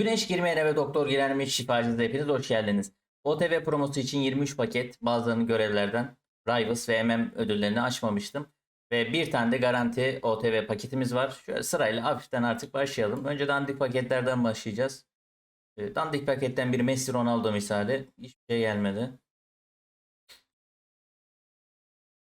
Güneş girmeyene ve doktor girermiş şifacınıza hepiniz hoş geldiniz. OTV promosu için 23 paket bazılarını görevlerden Rivals ve MM ödüllerini açmamıştım. Ve bir tane de garanti OTV paketimiz var. Şöyle sırayla hafiften artık başlayalım. Önce dandik paketlerden başlayacağız. E, Dandik paketten bir Messi Ronaldo misali. Hiçbir şey gelmedi.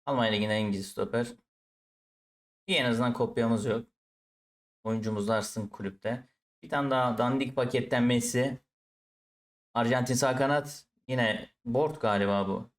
Almanya Ligi'nin İngiliz stoper. İyi en azından kopyamız yok. Oyuncumuz varsın kulüpte. Bir tane daha dandik paketten Messi. Arjantin sağ kanat. Yine Bort galiba bu.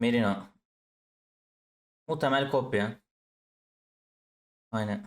Merino. Muhtemel kopya. Aynen.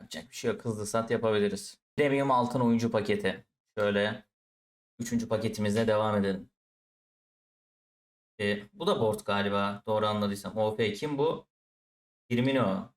Yapacak bir şey yok. Hızlı sat yapabiliriz. Premium altın oyuncu paketi. Şöyle. Üçüncü paketimizle devam edelim. E, bu da Bort galiba. Doğru anladıysam. OF kim bu? Firmino.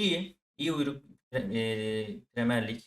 İyi. İyi uyruk e, Premier Lig.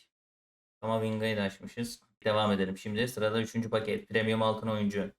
Ama Vinga'yı da açmışız. Devam edelim. Şimdi sırada 3. paket. Premium altın oyuncu.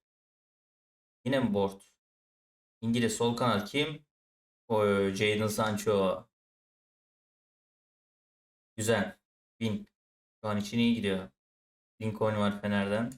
Yine mi Bort? İngiliz sol kanat kim? O Jadon Sancho. Güzel. Bin. Şu an için iyi gidiyor. Lincoln var Fener'den.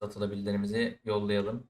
Satılabildiğimizi yollayalım.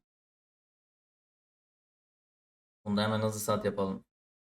Bunda hemen hızlı sat yapalım.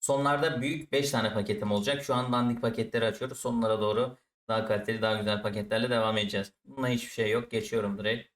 Sonlarda büyük 5 tane paketim olacak. Şu an dandik paketleri açıyoruz. Sonlara doğru daha kaliteli, daha güzel paketlerle devam edeceğiz. Bunda hiçbir şey yok. Geçiyorum direkt.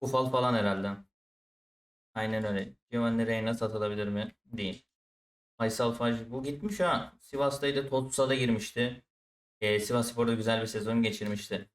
Ufal falan herhalde. Aynen öyle. Giovanni Reina satılabilir mi? Değil. Faysal Fac bu gitmiş ha. Sivas'taydı. Totsa'da girmişti. Ee, Sivas Spor'da güzel bir sezon geçirmişti.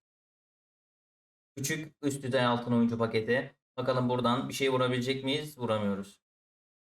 Küçük üst düzey altın oyuncu paketi. Bakalım buradan bir şey vurabilecek miyiz? Vuramıyoruz.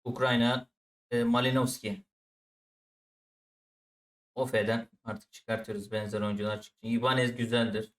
Ukrayna e, Malinovski. Ofe'den artık çıkartıyoruz benzer oyuncular çıktı. Ibanez güzeldir.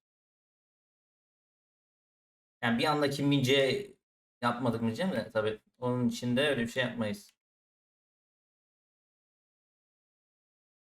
Yani bir anda Kim Mince yapmadık mı diyeceğim de tabii onun içinde öyle bir şey yapmayız.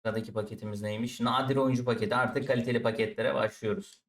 Sıradaki paketimiz neymiş? Nadir oyuncu paketi. Artık kaliteli paketlere başlıyoruz.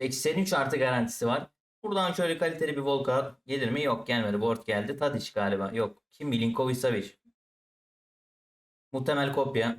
83 artı garantisi var. Buradan şöyle kaliteli bir Volka gelir mi? Yok gelmedi. Board geldi. Tadic galiba. Yok. Kim Milinkovic Savic. Muhtemel kopya.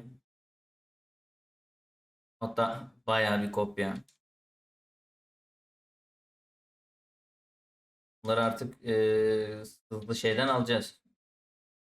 Hatta bayağı bir kopya. Bunları artık eee hızlı şeyden alacağız.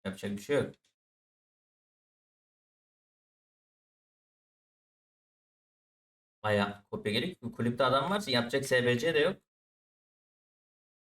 Yapacak bir şey yok. Bayağı kopya gerek. Kulüpte adam varsa yapacak SBC de yok.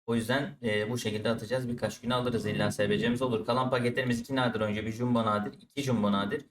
O yüzden e, bu şekilde atacağız. Birkaç gün alırız illa SBC'miz olur. Kalan paketlerimiz iki nadir önce bir jumbo nadir, iki jumbo nadir.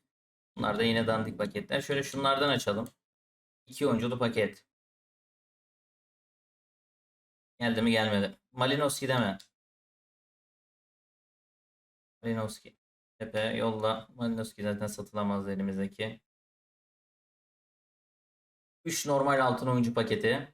Bunlar da yine dandik paketler. Şöyle şunlardan açalım. İki oyunculu paket. Geldi mi gelmedi. Malinowski deme. Malinowski. Tepe yolla. Malinowski zaten satılamaz elimizdeki. 3 normal altın oyuncu paketi.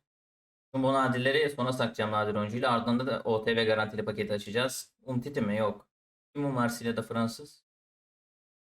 Bu nadirleri sona saklayacağım nadir oyuncuyla. Ardından da OTV garantili paketi açacağız. Umtiti mi? Yok. Kim bu Marsilya'da Fransız?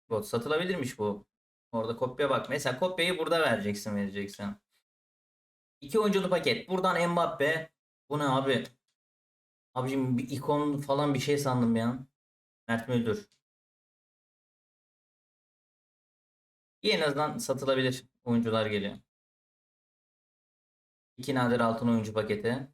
Bot satılabilirmiş bu. Orada kopya bak. Mesela kopyayı burada vereceksin vereceksin. İki oyunculu paket. Buradan Mbappe. Bu ne abi? Abicim bir ikon falan bir şey sandım ya. Mert Müldür. En azından satılabilir oyuncular geliyor. İki nadir altın oyuncu paketi.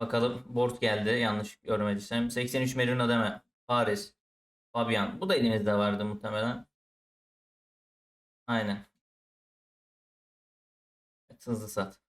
Bakalım board geldi yanlış görmediysem. 83 Merino deme. Paris. Fabian. Bu da elimizde vardı muhtemelen. Aynen. Evet, hızlı sat.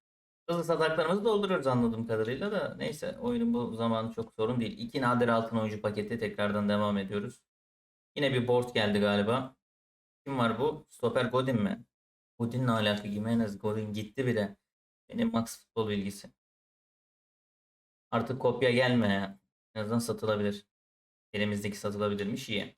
Hızlı sataklarımızı dolduruyoruz anladığım kadarıyla da. Neyse oyunun bu zamanı çok sorun değil. İki nadir altın oyuncu paketi tekrardan devam ediyoruz. Yine bir board geldi galiba. Kim var bu? Stoper Godin mi? Godin'le alakalı Jimenez Godin gitti bile. Benim max futbol bilgisi. Artık kopya gelme ya. En azından satılabilir. Elimizdeki satılabilirmiş iyi.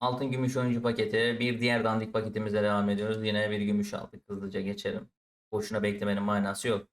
Altın gümüş oyuncu paketi. Bir diğer dandik paketimize devam ediyoruz. Yine bir gümüş aldık. Hızlıca geçelim. Boşuna beklemenin manası yok.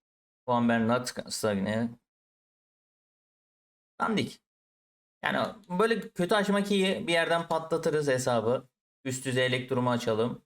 Juan Bernat Sagne. Dandik. Yani böyle kötü açmak iyi. Bir yerden patlatırız hesabı. Üst düzey elektromu açalım.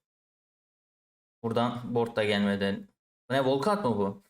Buradan board da gelmeden. Ne Volkat mı bu?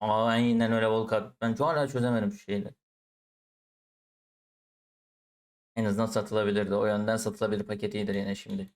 Aa, aynen öyle Volkat. Ben hala çözemedim şu şeyleri. En azından satılabilirdi. O yönden satılabilir paketi iyidir yine şimdi.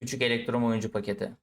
Küçük elektron oyuncu paketi.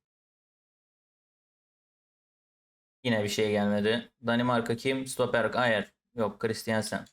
Yine bir şey gelmedi. Danimarka kim? Stoper. Hayır. Yok Christiansen.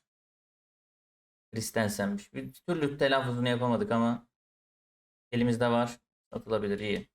Christensen'miş. Bir türlü telaffuzunu yapamadık ama elimizde var. Satılabilir iyi.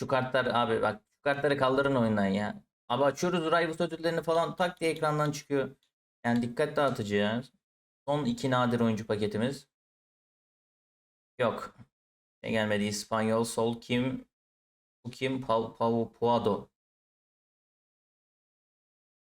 Şu kartlar abi bak şu kartları kaldırın oyundan ya. Abi açıyoruz Rivals ödüllerini falan tak diye ekrandan çıkıyor. Yani dikkat dağıtıcı ya. Son iki nadir oyuncu paketimiz. Yok. Ne gelmedi? İspanyol Sol kim? Bu kim? Pau, Pau Puado.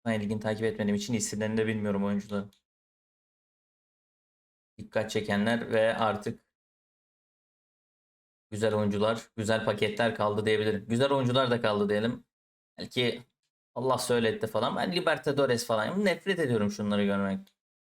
Ben ligini takip etmediğim için isimlerini de bilmiyorum oyuncuları. Dikkat çekenler ve artık güzel oyuncular, güzel paketler kaldı diyebilirim. Güzel oyuncular da kaldı diyelim. Belki Allah söyletti falan. Ben Libertadores falan nefret ediyorum şunları görmek.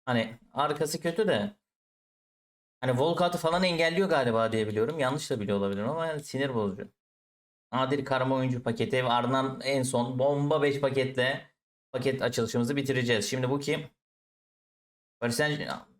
Hani arkası kötü de hani Volkat'ı falan engelliyor galiba diye biliyorum. Yanlış da biliyor olabilirim ama yani sinir bozucu. Nadir karma oyuncu paketi ve ardından en son bomba 5 paketle paket açılışımızı bitireceğiz. Şimdi bu kim? Paris Saint-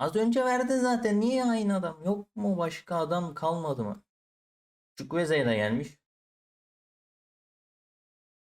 Az önce verdi zaten. Niye aynı adam? Yok mu başka adam kalmadı mı? Chukwueze'ye de gelmiş.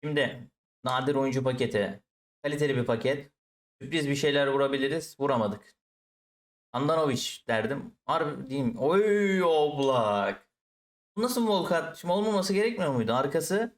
Şimdi nadir oyuncu paketi. Kaliteli bir paket. Sürpriz bir şeyler vurabiliriz. Vuramadık. Andanovic derdim. Harbi diyeyim. Oy Oblak. Bu nasıl Volkan? Şimdi olmaması gerekmiyor muydu? Arkası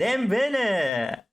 Dembele.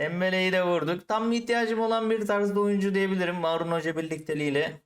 Dembele'yi de vurduk. Tam ihtiyacım olan bir tarzda oyuncu diyebilirim. Marun Hoca birlikteliğiyle.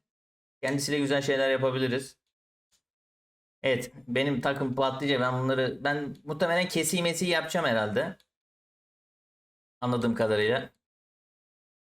Kendisiyle güzel şeyler yapabiliriz. Evet. Benim takım patlayacak. Ben bunları ben muhtemelen kesimesi yapacağım herhalde. Anladığım kadarıyla.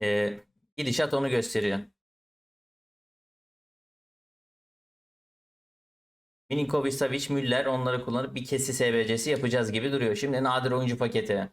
Ee, gidişat onu gösteriyor. Milinkovic, Savic, Müller onları kullanıp bir kesi SBC'si yapacağız gibi duruyor. Şimdi nadir oyuncu paketi.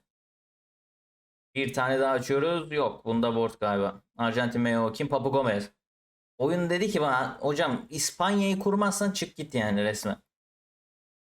Bir tane daha açıyoruz. Yok. Bunda board galiba. Arjantin Meo kim? Papu Gomez. Oyun dedi ki bana hocam İspanya'yı kurmazsan çık git yani resmen.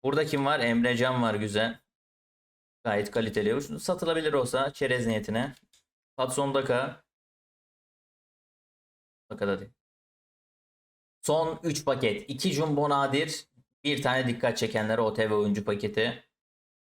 Burada kim var? Emre Can var güzel. Gayet kaliteli. Satılabilir olsa çerez niyetine. Patson Daka. Daka da değil. Son 3 paket. 2 Jumbo Nadir. Bir tane dikkat çekenlere OTV oyuncu paketi.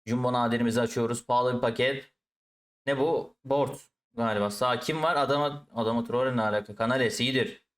Jumbo Nadir'imizi açıyoruz. Pahalı bir paket. Ne bu? Board galiba. Sağ kim var? Adama Adama Traore ne alaka? Canales iyidir.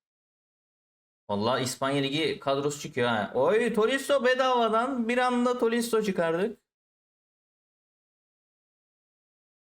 Vallahi İspanya Ligi kadrosu çıkıyor ha. Oy Tolisso bedavadan bir anda Tolisso çıkardık.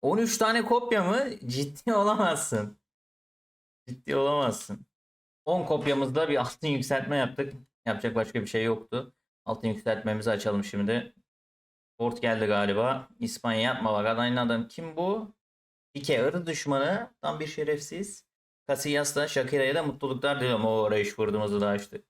13 tane kopya mı? Ciddi olamazsın. Ciddi olamazsın. 10 kopyamızda bir altın yükseltme yaptık. Yapacak başka bir şey yoktu. Altın yükseltmemizi açalım şimdi. Port geldi galiba. İspanya yapma bak. Aynı adam kim bu? Pike ırı düşmanı. Tam bir şerefsiz. Casillas da Shakira'ya da mutluluklar diliyorum. O arayış vurduğumuzu da açtık.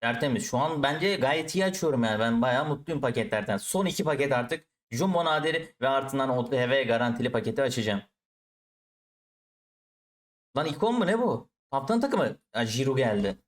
Tertemiz. Şu an bence gayet iyi açıyorum yani. Ben bayağı mutluyum paketlerden. Son iki paket artık. Jumbo Nadir'i ve ardından OTV garantili paketi açacağım. Lan ikon mu ne bu? Kaptan takımı. Ha, Giroud geldi.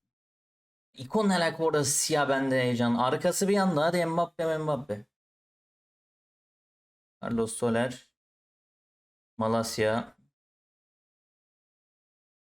İkon ne alaka orada siyah bende heyecan. Arkası bir yanda hadi Mbappe Mbappe. Carlos Soler. Malasya.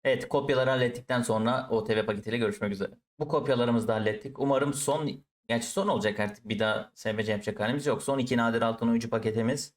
Evet kopyaları hallettikten sonra OTV paketiyle görüşmek üzere. Bu kopyalarımızı da hallettik. Umarım son gerçi son olacak artık bir daha SBC yapacak halimiz yok. Son iki nadir altın oyuncu paketimiz.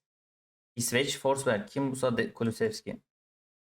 İsveç, Forsberg, Kim Busa, De- Kulusevski.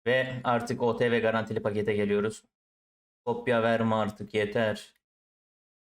Ve artık OTV garantili pakete geliyoruz. Kopya verme artık yeter.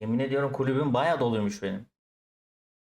Yemin ediyorum kulübüm bayağı doluymuş benim.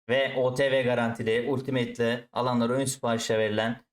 Ve OTV garantili, Ultimate'le alanlara ön siparişe verilen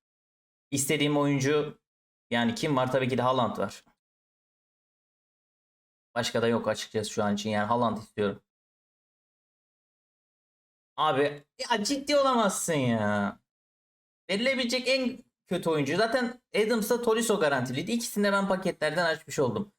istediğim oyuncu yani kim var? Tabii ki de Haaland var. Başka da yok açıkçası şu an için. Yani Haaland istiyorum. Abi ya ciddi olamazsın ya. Verilebilecek en kötü oyuncu. Zaten Adams'da Tolisso garantiliydi. İkisini de ben paketlerden açmış oldum.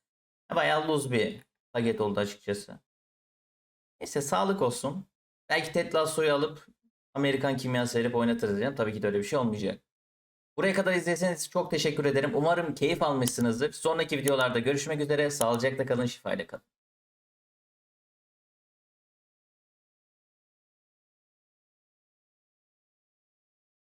Bayağı lose bir paket oldu açıkçası. Neyse sağlık olsun. Belki Ted Lasso'yu alıp Amerikan kimyası verip oynatırız yani. Tabii ki de öyle bir şey olmayacak. Buraya kadar izlediyseniz çok teşekkür ederim. Umarım keyif almışsınızdır. Sonraki videolarda görüşmek üzere. Sağlıcakla kalın, şifayla kalın.